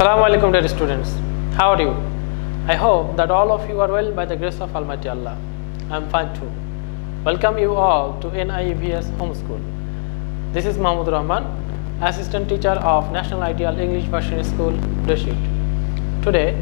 Assalamu alaikum dear students. How are you? I hope that all of you are well by the grace of Almighty Allah. I am fine too. Welcome you all to NIEVS Home School. This is Mahmudur Rahman, Assistant Teacher of National Ideal English Version School, District. Today,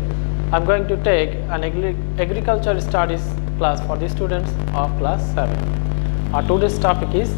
I am going to take an agri agriculture studies class for the students of class 7. Our today's topic is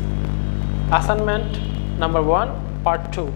assignment number 1, part 2.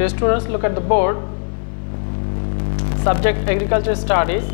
Dear students, look at the board. Subject Agriculture Studies.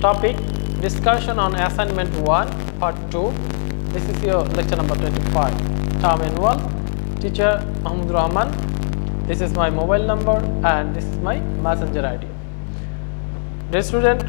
Topic Discussion on Assignment 1, Part 2. This is your lecture number 25. Term Annual. Teacher Mahmudur Rahman. This is my mobile number and this is my messenger ID. Dear student,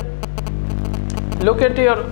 look at your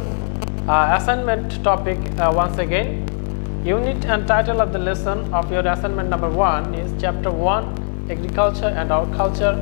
uh, assignment topic uh, once again. Unit and title of the lesson of your assignment number 1 is Chapter 1 agriculture and our culture.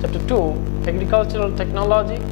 Chapter 2 agricultural technology.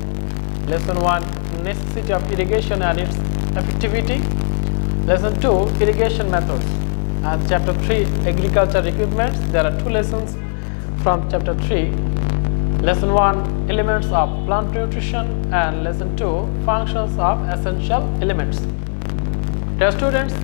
Lesson 1 necessity of irrigation and its effectivity. Lesson 2 irrigation methods. And chapter 3 agriculture equipments. There are two lessons from chapter 3 lesson 1 elements of plant nutrition. And lesson 2 functions of essential elements. Dear students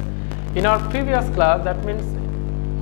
in our previous class that means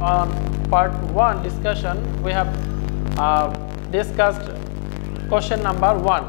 on part 1 discussion we have uh, discussed question number 1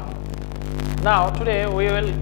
now today we will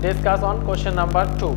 discuss on question number 2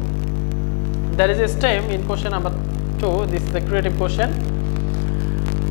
there is a stem in question number 2 this is the creative question.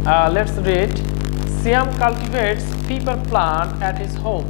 Uh, let's read. Siam cultivates pepper plant at his home.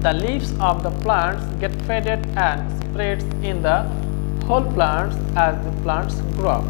The leaves of the plants get faded and spreads in the whole plants as the plants grow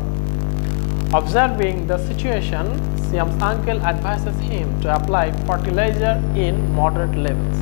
Observing the situation, Siam's uncle advises him to apply fertilizer in moderate levels.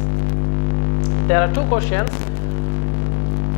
There are two questions.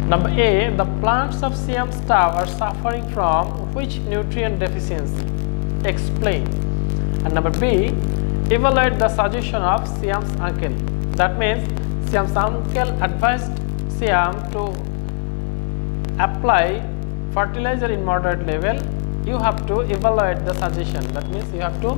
Number A, the plants of Siam's tower are suffering from which nutrient deficiency? Explain. And number B, evaluate the suggestion of Siam's uncle. That means Siam's uncle advised Siam to apply fertilizer in moderate level you have to evaluate the suggestion. That means you have to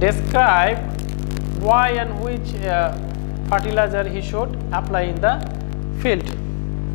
describe why and which uh, fertilizer he should apply in the field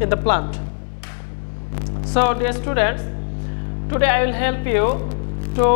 in the plant. So dear students today i will help you to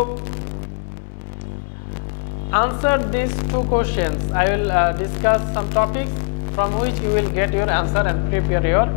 answer these two questions. I will uh, discuss some topics from which you will get your answer and prepare your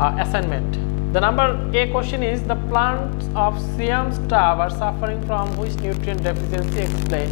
uh, assignment the number A question is the plants of Siam star are suffering from which nutrient deficiency explain.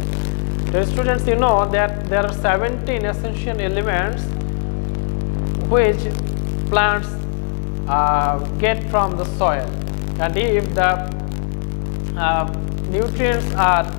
Dear students, you know that there are 17 essential elements which plants uh, get from the soil and if the uh, nutrients are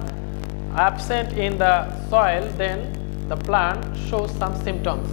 absent in the soil then the plant shows some symptoms.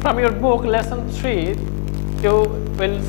From your book lesson 3 you will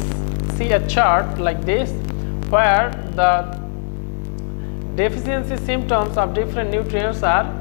see a chart like this where the deficiency symptoms of different nutrients are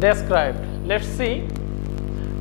described. Let us see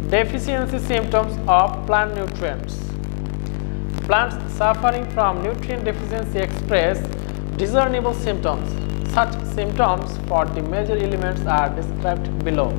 deficiency symptoms of plant nutrients. Plants suffering from nutrient deficiency express discernible symptoms. Such symptoms for the major elements are described below.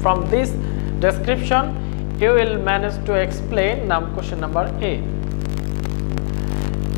From this description, you will manage to explain now question number A.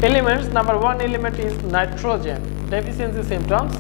Elements number one element is nitrogen. Deficiency symptoms.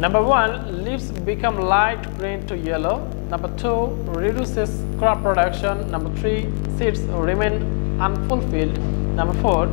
Number one, leaves become light green to yellow. Number two, reduces crop production. Number three, seeds remain unfulfilled. Number four,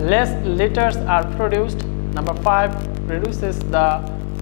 less litters are produced. Number five, reduces the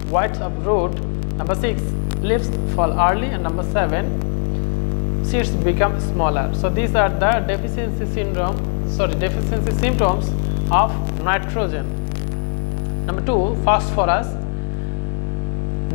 whites of root. Number six, leaves fall early. And number seven, seeds become smaller. So these are the deficiency syndrome, sorry, deficiency symptoms of nitrogen. Number two, phosphorus.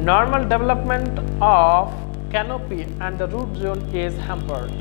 Normal development of canopy and the root zone is hampered.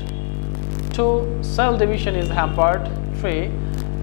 Two, cell division is hampered. Three,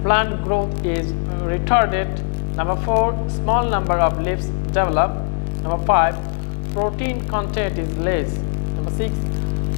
plant growth is retarded. Number four, small number of leaves develop. Number five, protein content is less. Number six,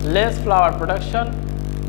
less flower production.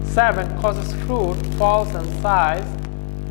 7 causes fruit falls and size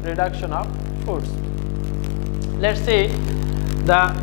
reduction of fruits. Let's see the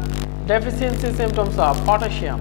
deficiency symptoms of potassium.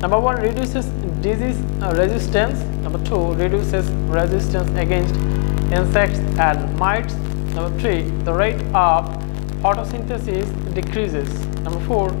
Number one reduces disease uh, resistance. Number two reduces resistance against insects and mites. Number three, the rate of photosynthesis decreases. Number four,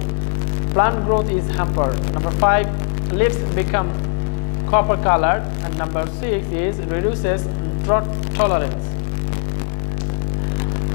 plant growth is hampered. Number five, leaves become copper colored. And number six is reduces drought tolerance.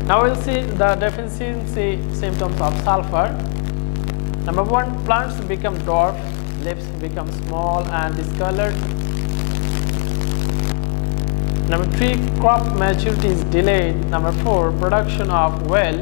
Now we'll see the deficiency symptoms of sulfur. Number one, plants become dwarf, leaves become small and discolored. Number three, crop maturity is delayed. Number four, production of well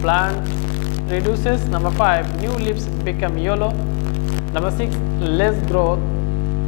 plant reduces. Number five, new leaves become yellow. Number six, less growth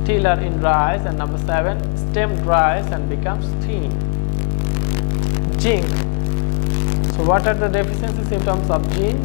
tiller in dries. And number seven, stem dries and becomes thin. Zinc. So what are the deficiency symptoms of zinc?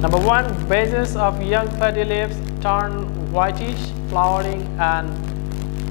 Number one, bases of young fatty leaves turn whitish, flowering and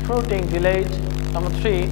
fruiting delayed. Number three,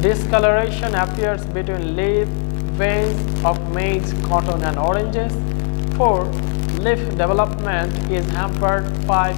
discoloration appears between leaf veins of maize, cotton and oranges. Four, leaf development is hampered. Five,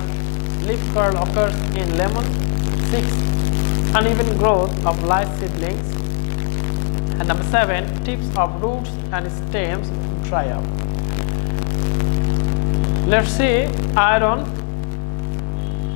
leaf curl occurs in lemon. Six, uneven growth of light seedlings. And number seven, tips of roots and stems dry up. Let's see iron,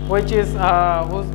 which is uh, whose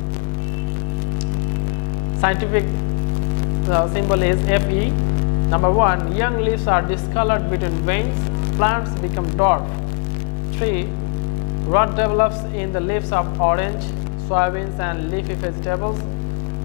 scientific uh, symbol is Fe. Number one, young leaves are discolored between veins, plants become dwarf. Three, rot develops in the leaves of orange, soybeans and leafy vegetables.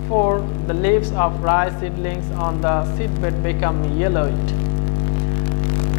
Four, the leaves of rice seedlings on the seedbed become yellowed.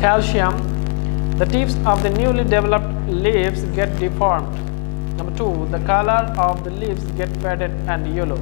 Calcium, the tips of the newly developed leaves get deformed. Number two, the color of the leaves get faded and yellow.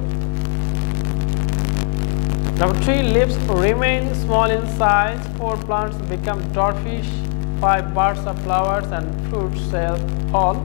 Number three, leaves remain small in size. Four plants become dwarfish. Five buds of flowers and fruit cells fall.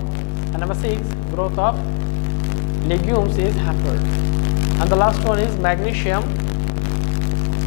And number six, growth of legumes is hampered. And the last one is magnesium,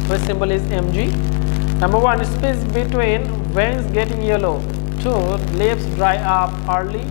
which symbol is Mg. Number one, space between veins getting yellow. Two, leaves dry up early.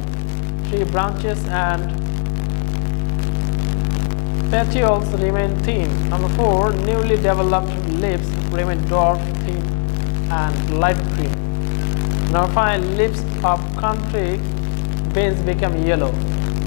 Three, branches and petioles remain thin. Number four, newly developed leaves remain dwarf, thin and light green. Number five, leaves of country beans become yellow.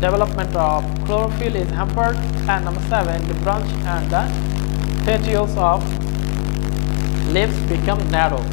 Development of chlorophyll is hampered. And number seven, the branch and the petioles of leaves become narrow.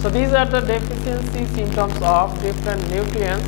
So these are the deficiency symptoms of different nutrients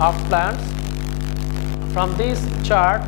of plants. From this chart,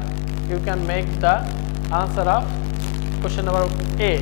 you can make the answer of question number A.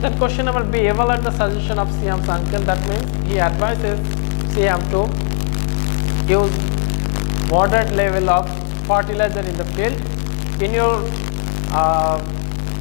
Then question number B, evaluate the suggestion of Siam's uncle. That means he advises Siam to use moderate level of fertilizer in the field. In your uh,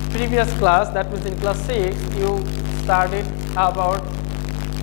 previous class, that means in class 6, you studied about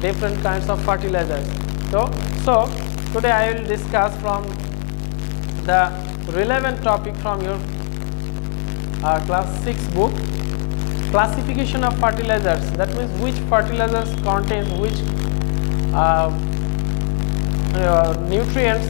different kinds of fertilizers. So, so today I will discuss from the relevant topic from your uh, class 6 book classification of fertilizers that means which fertilizers contain which uh, nutrients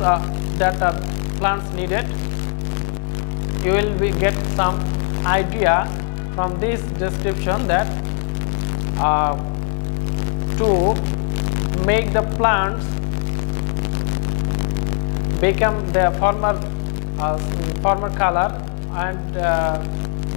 that are plants needed. You will be get some idea from this description that uh, to make the plants become the former uh, former color and uh,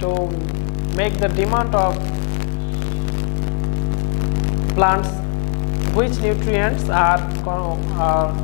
to make the demand of plants which nutrients are are,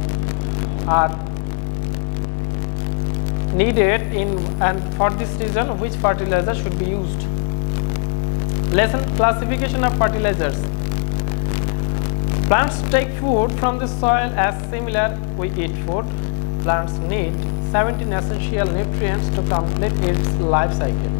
are needed in and for this reason which fertilizer should be used lesson classification of fertilizers plants take food from the soil as similar we eat food plants need 17 essential nutrients to complete its life cycle.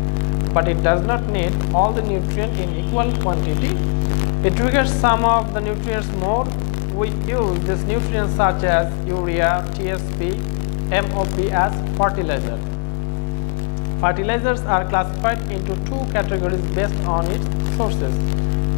But it does not need all the nutrient in equal quantity. It triggers some of the nutrients more. We use these nutrients such as urea, TSP, MOP as fertilizer. Fertilizers are classified into two categories based on its sources.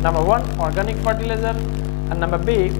Number one, organic fertilizer and number B,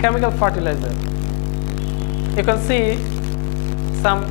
chemical fertilizer. You can see some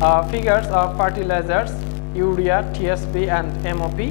uh, figures of fertilizers urea, TSP and MOP.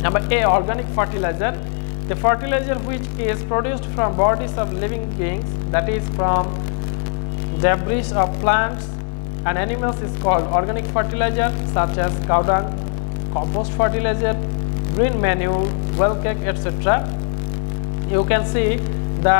Number A organic fertilizer the fertilizer which is produced from bodies of living beings that is from debris of plants and animals is called organic fertilizer such as cow dung, compost fertilizer, green manure, well cake etc. You can see the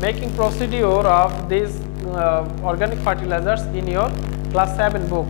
making procedure of these uh, organic fertilizers in your class 7 book.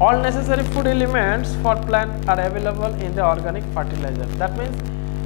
All necessary food elements for plant are available in the organic fertilizer. That means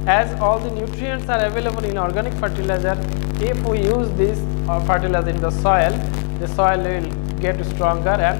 as all the nutrients are available in organic fertilizer, if we use this uh, fertilizer in the soil, the soil will get stronger and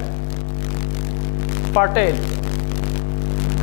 fertile.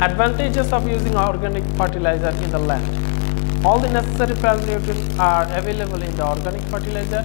Advantages of using organic fertilizer in the land. All the necessary nutrients are available in the organic fertilizer.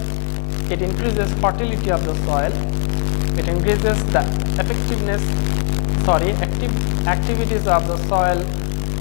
It increases fertility of the soil. It increases the effectiveness, sorry, active activities of the soil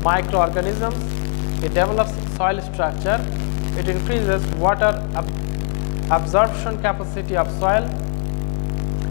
microorganisms. It develops soil structure. It increases water ab absorption capacity of soil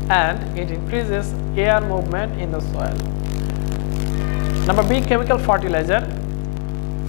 and it increases air movement in the soil. Number B chemical fertilizer.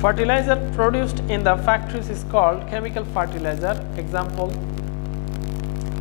Fertilizer produced in the factories is called chemical fertilizer. Example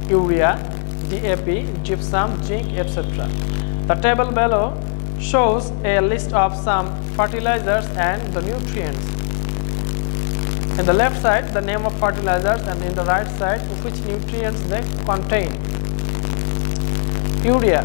urea, DAP, gypsum, zinc, etc. The table below shows a list of some fertilizers and the nutrients. In the left side, the name of fertilizers and in the right side, which nutrients they contain. Urea.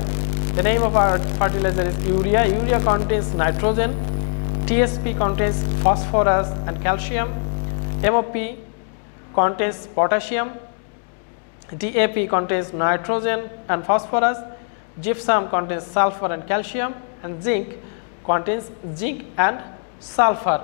The name of our fertilizer is urea. Urea contains nitrogen. TSP contains phosphorus and calcium. MOP contains potassium. DAP contains nitrogen and phosphorus. Gypsum contains sulfur and calcium and zinc contains zinc and sulfur.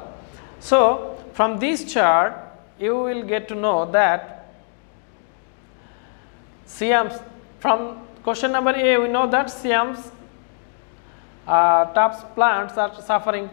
So, from this chart you will get to know that Siams from question number A we know that Siams uh, tops plants are suffering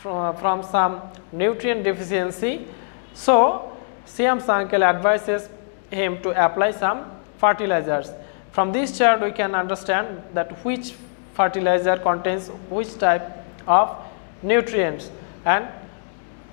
from, from some nutrient deficiency. So, Siam uncle advises him to apply some fertilizers. From this chart we can understand that which fertilizer contains which type of nutrients and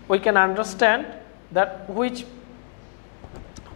we can understand that which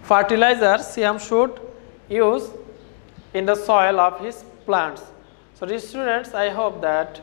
fertilizer Siam should use in the soil of his plants. So, these students I hope that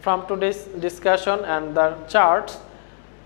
from today's discussion and the charts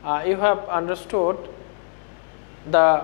uh, you have understood the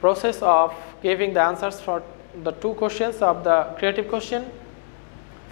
process of giving the answers for the two questions of the creative question.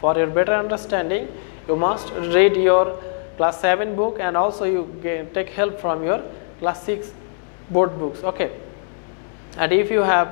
For your better understanding, you must read your class 7 book and also you get, take help from your class 6 board books. Okay. And if you have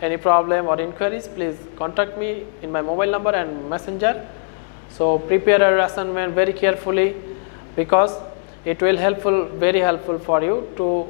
any problem or inquiries, please contact me in my mobile number and messenger. So, prepare your assignment very carefully because it will helpful very helpful for you to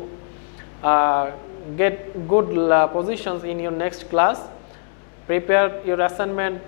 uh, get good uh, positions in your next class. Prepare your assignment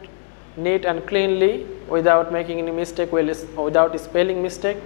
neat and cleanly without making any mistake without spelling mistake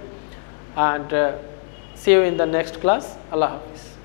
and uh, see you in the next class. Allah Hafiz.